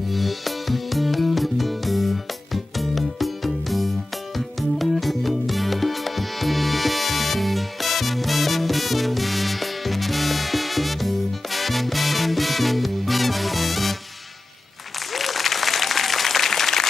ก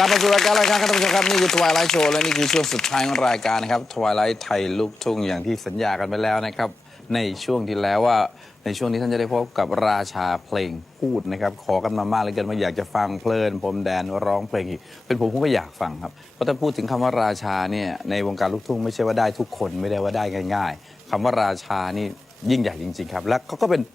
ลับมาสู่รายการรายการครับท่านผู้ชมครับ นี่คือทวายไลท์โชว์และนี่คือช่วงสุดท้ายของรายการนะครับทวายไลท์ไทยลูกทุ่งอย่างที่สัญญากันไปแล้วนะครับ ในช่วงที่แล้วว่าในช่วงนี้ท่านจะได้พบกับราชาเพลงพูดนะครับ ขอกันมามากเลยกันว่าอยากจะฟังเพลินผมแดนร้องเพลงอีก เป็นผมผมก็อยากฟังครับเพราะถ้าพูดถึงคำว่าราชาเนี่ยในวงการลูกทุ่งไม่ใช่ว่าได้ทุกคนไม่ได้ว่าได้ง่าย ๆคำว่าราชานี่ยิ่งใหญ่จริง ๆ ครับ และเขาก็เป็น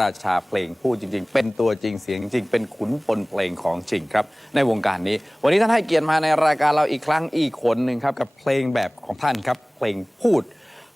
ราชาเพลงพูดจริง ๆ เป็นตัวจริงเสียงจริง เป็นขุนพลเพลงของจริงครับ ในวงการนี้ วันนี้ท่านให้เกียรติมาในรายการเราอีกครั้งอีกคนหนึ่งครับกับเพลงแบบของท่านครับเพลงพูด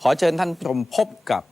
ขอเชิญท่านชมพบกับ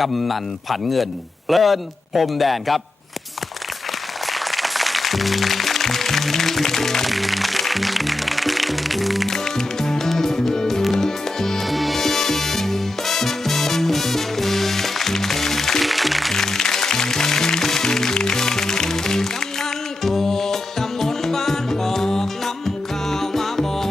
กำนันผันเงิน เพลินพรมแดนครับ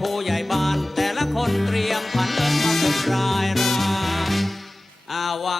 ผู้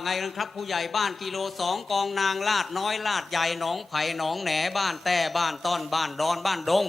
ไงกันครับ ผู้ใหญ่บ้านกิโลสองกองนางลาดน้อยลาดใหญ่หนองไผ่หนองแหนบ้านแต่บ้านต้อนบ้านดอนบ้านดง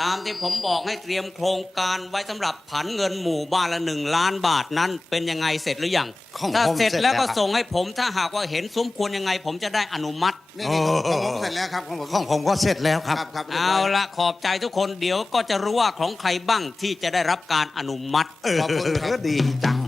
ตามที่ผมบอกให้เตรียมโครงการไว้สำหรับผันเงินหมู่บ้านละหนึ่งล้านบาทนั้นเป็นยังไงเสร็จหรือยังของถ้าผมเสร็จเสร็จแล้วก็แล้วครับ ส่งให้ผมถ้าหากว่าเห็นสมควรยังไง ผมจะได้อนุมัติ นี่นี่ของของผมเสร็จแล้วครับของผมของผมก็เสร็จแล้วครับ ครับครับรียบเอาร้ยละขอบใจทุกคนเดี๋ยวก็จะรู้ว่าของใครบ้างที่จะได้รับการอนุมัติ เออขอบคุณครับดีจัง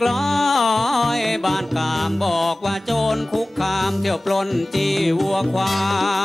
กล้อยบ้านกามบอกว่าโจรคุกคามเที่ยวปล้นจี้วัวควา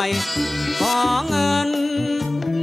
ยขอเงิน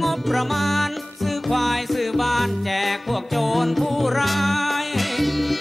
งบประมาณ ซื้อควายซื้อบ้านแจกพวกโจรผู้ร้าย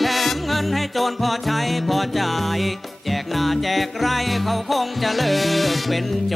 แถมเงินให้โจรพอใช้พอจ่าย แจกหน้าแจกไรเขาคงจะเลิกเป็นโจ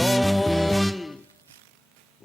ร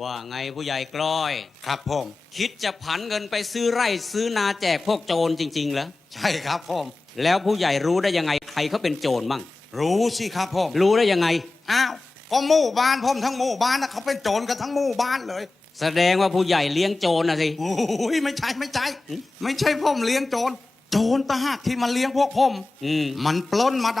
ว่าไงผู้ใหญ่กล้อย ครับผม คิดจะผันเงินไปซื้อไร่ซื้อนาแจกพวกโจรจริง ๆ เหรอ ใช่ครับผม แล้วผู้ใหญ่รู้ได้ยังไงใครเขาเป็นโจรมั่ง รู้สิครับผม รู้ได้ยังไง อ้าว ก็หมู่บ้านผมทั้งหมู่บ้านนะเขาเป็นโจรกันทั้งหมู่บ้านเลย แสดงว่าผู้ใหญ่เลี้ยงโจรนะสิ โอ้ยไม่ใช่ไม่ใช่อืมไม่ใช่ผมเลี้ยงโจร โจรตะหากที่มันเลี้ยงพวกผมอืมมันปล้นมาไ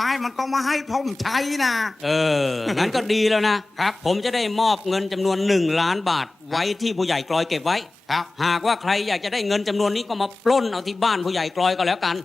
ด้มันก็มาให้ผมใช้นะ เออ งั้นก็ดีแล้วนะครับ ผมจะได้มอบเงินจำนวนหนึ่งล้านบาทไว้ที่ผู้ใหญ่กลอยเก็บไว้ ครับ หากว่าใครอยากจะได้เงินจำนวนนี้ก็มาปล้นเอาที่บ้านผู้ใหญ่กลอยก็แล้วกัน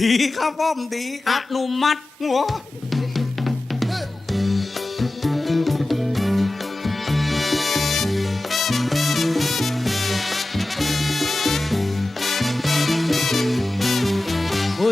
ดีครับผมดีคอรับนุมัติ โอ้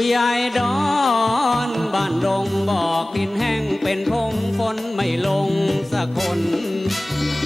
ผู้ใหญ่ดอนบ้านดงบอกดินแห้งเป็นพงฝนไม่ลงสักคน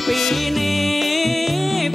ปีนี้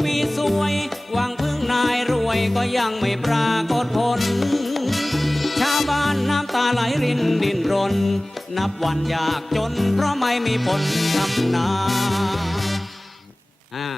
ปีสวยหวังพึ่งนายรวยก็ยังไม่ปรากฏผล ชาวบ้านน้ำตาไหลรินดินรน นับวันยากจน เพราะไม่มีผลทำนาอ่า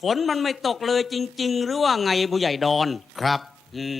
ฝนมันไม่ตกเลยจริง ๆ หรือว่าไงผู้ใหญ่ดอนครับ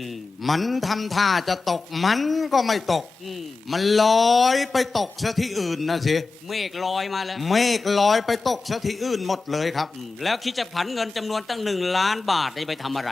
มมันทำท่าจะตกมันก็ไม่ตกอืมมันลอยไปตกซะที่อื่นนะสิเมฆลอยมาแล้ว เมฆลอยไปตกซะที่อื่นหมดเลยครับอืมแล้วคิดจะผันเงินจำนวนตั้งหนึ่งล้านบาทจะไปทำอะไร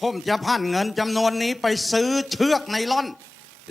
ผมจะพันเงินจำนวนนี้ไปซื้อเชือกไนล่อน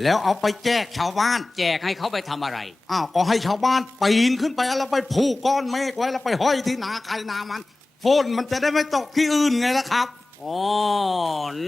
แล้วเอาไปแจกชาวบ้าน แจกให้เขาไปทำอะไรอ้าวก็ให้ชาวบ้านปีนขึ้นไปแล้วไปผูกก้อนเมฆไว้แล้วไปห้อยที่นาใครนามันฝนมันจะได้ไม่ตกที่อื่นไงล่ะครับ อ๋อ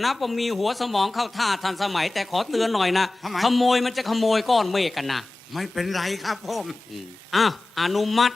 นับว่ามีหัวสมองเข้าท่าทันสมัย แต่ขอเตือนหน่อยนะ ทำไม ขโมยมันจะขโมยก้อนเมฆกันนะไม่เป็นไรครับผมอืมอะอนุมัติ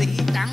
ดีจัง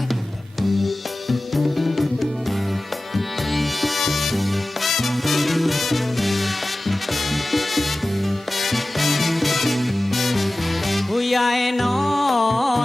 ผู้ใหญ่น้อ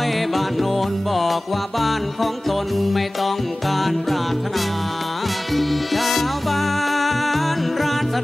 ยบ้านโนนบอกว่าบ้านของตนไม่ต้องการปรารถนาชาวบ้าน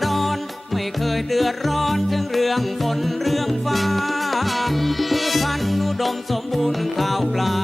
ดรไม่เคยเดือดร้อนถึงเรื่องฝนเรื่องฟ้าพืชพันธุ์อุดมสมบูรณ์ข้าวปลา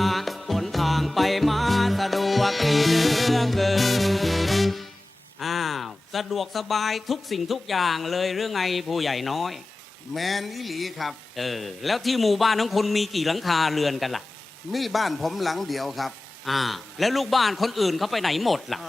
หนทางไปมาสะดวกที่เหลือเกินอ้าวสะดวกสบายทุกสิ่งทุกอย่างเลยเรื่องไงผู้ใหญ่น้อย แมนอิหลีครับ เออ แล้วที่หมู่บ้านทั้งคนมีกี่หลังคาเรือนกันล่ะ มีบ้านผมหลังเดียวครับ อ่า แล้วลูกบ้านคนอื่นเขาไปไหนหมดล่ะ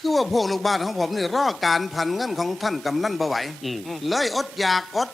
คือว่าพวกลูกบ้านของผมนี่รอการผันเงินของท่านกำนันบ่ไหวอืมเลยอดอยากอด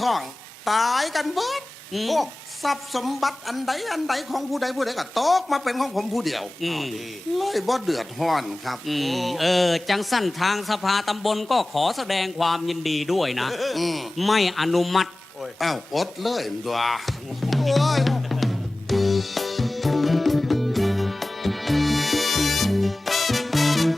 ท้องตายกันเบิดอืม พวกทรัพย์สมบัติอันใดอันใดของผู้ใดผู้ใดก็ตกมาเป็นของผมผู้เดียวอืมเลยบ่เดือดร้อนครับ อืมเออ จังสั้นทางสภาตำบลก็ขอแสดงความยินดีด้วยนะ อืม ไม่อนุมัติอ้าวอดเลยตัวโอ้ย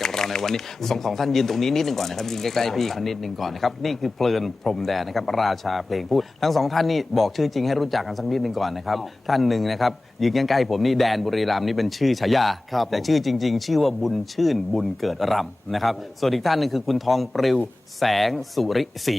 การกับเราในวันนี้สองของท่านยืนตรงนี้นิดหนึ่งก่อนนะครับยืนใกล้ๆพี่เขานิดหนึ่งก่อนนะครับนี่คือเพลินพรหมแดนนะครับราชาเพลงพูด ทั้งสองท่านนี่บอกชื่อจริงให้รู้จักกันสักนิดหนึ่งก่อนนะครับท่านหนึ่งนะครับยืนใกล้ๆผมนี่แดนบุรีรัมย์นี่เป็นชื่อฉายา ครับผม แต่ชื่อจริง ๆ ชื่อว่าบุญชื่นบุญเกิดรำนะครับ ส่วนอีกท่านหนึ่งคือคุณทองปลิวแสงสุริศรี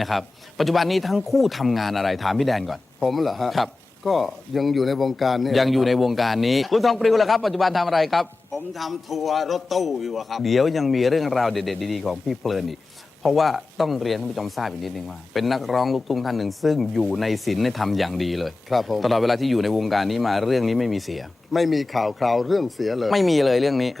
นะครับปัจจุบันนี้ทั้งคู่ทำงานอะไรถามพี่แดนก่อน ผมเหรอฮะครับ ก็ยังอยู่ในวงการเนี่ยยังอยู่ในวงการนี้ คุณทองปลิวล่ะครับ ปัจจุบันทำอะไรครับ ผมทำทัวร์รถตู้อยู่อะครับ เดี๋ยวยังมีเรื่องราวเด็ดๆดีๆของพี่เพลินอีก เพราะว่าต้องเรียนท่านผู้ชมทราบอีกนิดนึงว่า เป็นนักร้องลูกทุ่งท่านหนึ่ง ซึ่งอยู่ในศีลในธรรมอย่างดีเลย ครับผม ตลอดเวลาที่อยู่ในวงการนี้มาเรื่องนี้ไม่มีเสีย ไม่มีข่าวคราวเรื่องเสียเลย ไม่มีเลยเรื่องนี้ ค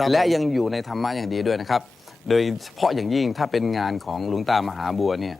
รับและผมยังอยู่ในธรรมะอย่างดีด้วยนะครับ โดยเฉพาะอย่างยิ่งถ้าเป็นงานของหลวงตามหาบัวเนี่ย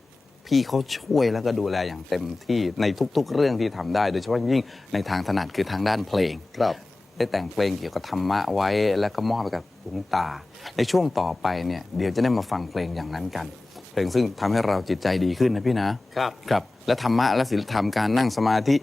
พี่เขาช่วยแล้วก็ดูแลอย่างเต็มที่ในทุกๆ เรื่องที่ทำได้ โดยเฉพาะยิ่งในทางถนัดคือทางด้านเพลง ครับ ได้แต่งเพลงเกี่ยวกับธรรมะไว้แล้วก็มอบไปกับหลวงตา ในช่วงต่อไปเนี่ยเดี๋ยวจะได้มาฟังเพลงอย่างนั้นกัน เพลงซึ่งทำให้เราจิตใจดีขึ้นนะพี่นะครับ ครับ และธรรมะและศีลธรรมการนั่งสมาธิ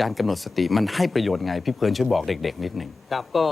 การกำหนดสติมันให้ประโยชน์ไง พี่เพลินช่วยบอกเด็ก ๆ นิดหนึ่ง ครับก็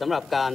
สำหรับการ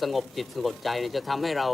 สงบจิตสงบใจเนี่ยจะทำให้เรา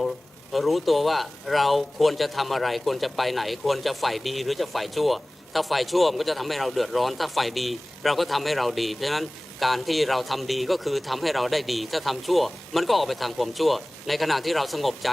รู้ตัวว่าเราควรจะทำอะไร ควรจะไปไหน ควรจะฝ่ายดีหรือจะฝ่ายชั่ว ถ้าฝ่ายชั่วมันก็จะทำให้เราเดือดร้อน ถ้าฝ่ายดี เราก็ทำให้เราดี เพราะฉะนั้นการที่เราทำดีก็คือทำให้เราได้ดี ถ้าทำชั่ว มันก็ออกไปทางความชั่ว ในขณะที่เราสงบใจ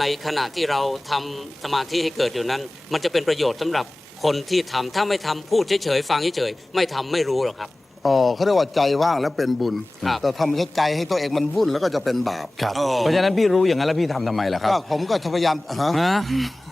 ในขณะที่เราทำสมาธิให้เกิดอยู่นั้น มันจะเป็นประโยชน์สำหรับคนที่ทำถ้าไม่ทำพูดเฉยๆฟังเฉยๆไม่ทำไม่รู้หรอกครับ อ๋อเขาเรียกว่าใจว่างแล้วเป็นบุญ ครับ แต่ทำให้ใจให้ตัวเองมันวุ่นแล้วก็จะเป็นบาปครับเพราะฉะนั้นพี่รู้อย่างนั้นแล้วพี่ทำทำไมล่ะครับก็ผมก็พยายามฮะฮะ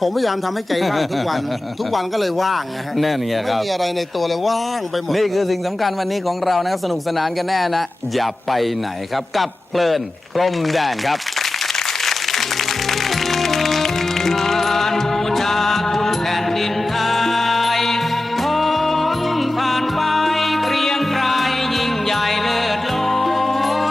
ผมพยายามทำให้ใจว่างทุกวัน ทุกวันก็เลยว่างนะฮะแน่นไงไม่ครับมีอะไรในตัวเลยว่างไปหมด นี่คือสิ่งสำคัญวันนี้ของเรานะครับสนุกสนานกันแน่นะ อย่าไปไหนครับ กับเพลินพรหมแดนครับ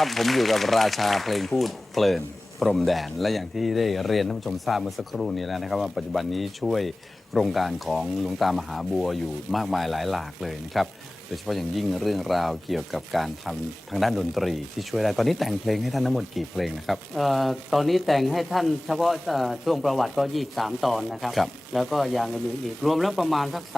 ครั้งครับ ผมอยู่กับราชาเพลงพูดเพลินพรหมแดน และอย่างที่ได้เรียนท่านผู้ชมทราบเมื่อสักครู่นี้แล้วนะครับ ว่าปัจจุบันนี้ช่วยโครงการของหลวงตามหาบัวอยู่มากมายหลายหลากเลยนะครับ โดยเฉพาะอย่างยิ่งเรื่องราวเกี่ยวกับการทำทางด้านดนตรี ที่ช่วยได้ตอนนี้แต่งเพลงให้ท่านทั้งหมดกี่เพลงนะครับ เอ่อตอนนี้แต่งให้ท่านเฉพาะเอ่อช่วงประวัติก็ 23 ตอนนะครับ ครับ แล้วก็อย่างอื่นอีกรวมแล้วประมาณสัก 30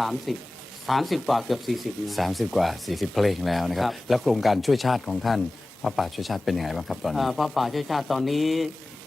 30 กว่าเกือบ 40นะ 30 กว่า 40 เพลงแล้วนะครับ ครับ แล้วโครงการช่วยชาติของท่าน พระป่าช่วยชาติเป็นยังไงบ้างครับตอนนี้ อ่าพระป่าช่วยชาติตอนนี้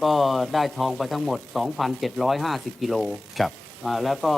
ก็ได้ทองไปทั้งหมด 2,750 กิโลครับ อ่าแล้วก็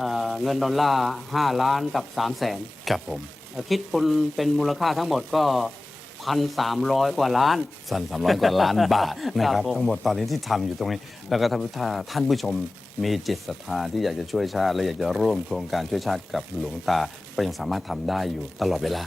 อ่าเงินดอลลาร์ 5 ล้านกับ 3 0 0แสนครับผม คิดเป็นเป็นมูลค่าทั้งหมดก็ 1,300 กว่าล้าน สั้น300กว่าล้านบาทนะครับ ครับผม ทั้งหมดตอนนี้ที่ทำอยู่ตรงนี้ แล้วก็ถ้าถ้าท่านผู้ชมมีจิตศรัทธาที่อยากจะช่วยชาติ และอยากจะร่วมโครงการช่วยชาติกับหลวงตา ก็ยังสามารถทำได้อยู่ตลอดเวลา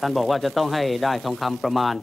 ท่านบอกว่าจะต้องให้ได้ทองคำประมาณ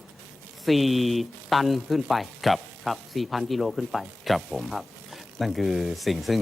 4 ตันขึ้นไปครับครับ4,000กิโลขึ้นไปครับผม ครับ นั่นคือสิ่งซึ่ง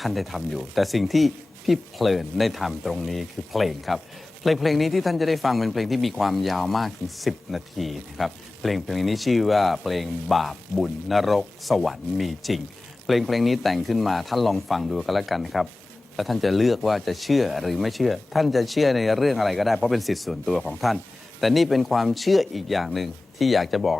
ท่านได้ทำอยู่ แต่สิ่งที่พี่เพลินได้ทำตรงนี้คือเพลงครับ เพลงเพลงนี้ที่ท่านจะได้ฟังเป็นเพลงที่มีความยาวมากถึง 10 นาทีนะครับ เพลงเพลงนี้ชื่อว่าเพลงบาปบุญนรก สวรรค์มีจริง เพลงเพลงนี้แต่งขึ้นมาท่านลองฟังดูกันแล้วกันนะครับ แล้วท่านจะเลือกว่าจะเชื่อหรือไม่เชื่อ ท่านจะเชื่อในเรื่องอะไรก็ได้เพราะเป็นสิทธิส่วนตัวของท่าน แต่นี่เป็นความเชื่ออีกอย่างหนึ่งที่อยากจะบอก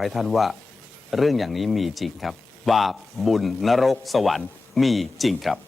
ให้ท่านว่าเรื่องอย่างนี้มีจริงครับบาปบุญนรกสวรรค์มีจริงครับ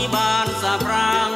ที่บ้านสะพรัง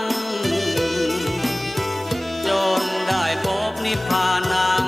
จนได้พบนิพพานัง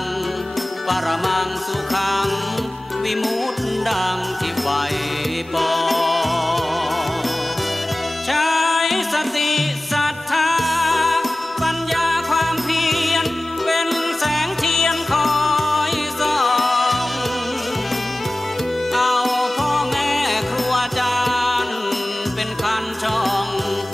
ปรมังสุขัง วิมุตติดัง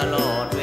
ตลอด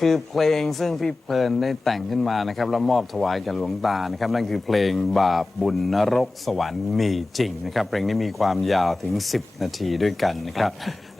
คือเพลงซึ่งพี่เพลินได้แต่งขึ้นมานะครับแล้วมอบถวายแก่หลวงตานะครับ นั่นคือเพลงบาปบุญนรกสวรรค์มีจริงนะครับ เพลงนี้มีความยาวถึง 10 นาทีด้วยกันนะครับ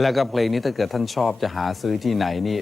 แล้วก็เพลงนี้ถ้าเกิดท่านชอบจะหาซื้อที่ไหนนี่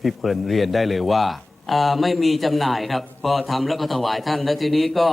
พี่เพลินเรียนได้เลยว่า อ่าไม่มีจำหน่ายครับ พอทำแล้วก็ถวายท่าน แล้วทีนี้ก็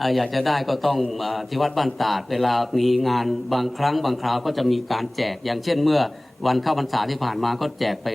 อ่าอยากจะได้ก็ต้องอาที่วัดบ้านตาด เวลามีงานบางครั้งบางคราวก็จะมีการแจก อย่างเช่นเมื่อวันเข้าพรรษาที่ผ่านมาก็แจกไป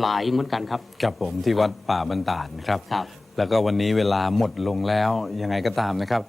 หลายเหมือนกันครับ กับผมที่วัดป่าบันตาดนะครับ ครับ แล้วก็วันนี้เวลาหมดลงแล้วยังไงก็ตามนะครับ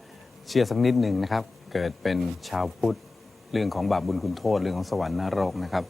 เชื่อสักนิดหนึ่งนะครับ เกิดเป็นชาวพุทธเรื่องของบาปบุญคุณโทษเรื่องของสวรรค์นรกนะครับ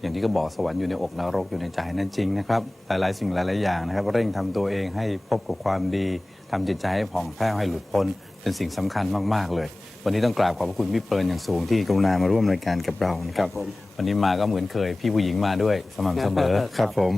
อย่างที่ก็บอกสวรรค์อยู่ในอกนรกอยู่ในใจนั่นจริงนะครับ หลายๆ สิ่งหลายๆอย่างนะครับ เร่งทำตัวเองให้พบกับความดีทำจิตใจให้ผ่องแผ้วให้หลุดพ้นเป็นสิ่งสำคัญมากๆเลย วันนี้ต้องกราบขอบพระคุณพี่เปิลอย่างสูงที่กรุณามาร่วมรายการกับเรานะครับ ครับผม วันนี้มาก็เหมือนเคย พี่ผู้หญิงมาด้วยสม่ำเสมอ ครับผม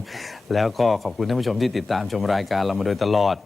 แล้วก็ขอบคุณท่านผู้ชมที่ติดตามชมรายการเรามาโดยตลอด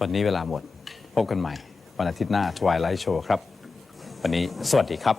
วันนี้เวลาหมด พบกันใหม่ วันอาทิตย์หน้า Twilight Show ครับ วันนี้สวัสดีครับ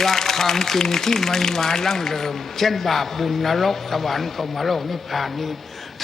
หลักความจริงที่ไม่มาลั่งเดิม เช่นบาปบุญนรกสวรรค์พรหมโลกนิพพานนี้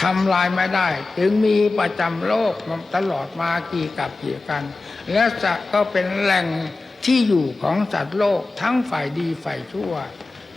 ทำลายไม่ได้ ถึงมีประจำโลกมาตลอดมากี่กับกี่กัน และจะก็เป็นแหล่งที่อยู่ของสัตว์โลกทั้งฝ่ายดีฝ่ายชั่ว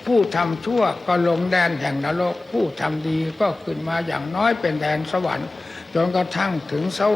ผู้ทำชั่วก็ลงแดนแห่งนรก ผู้ทำดีก็ขึ้นมาอย่างน้อยเป็นแดนสวรรค์จนกระทั่งถึงเสา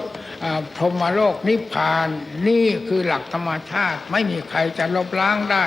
อ่าพรหมโลกนิพพานนี่คือหลักธรรมชาติไม่มีใครจะลบล้างได้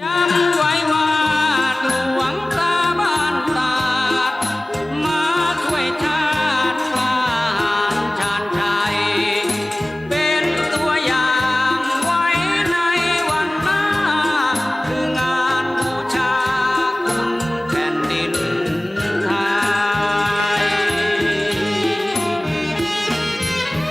จำไว้ว่า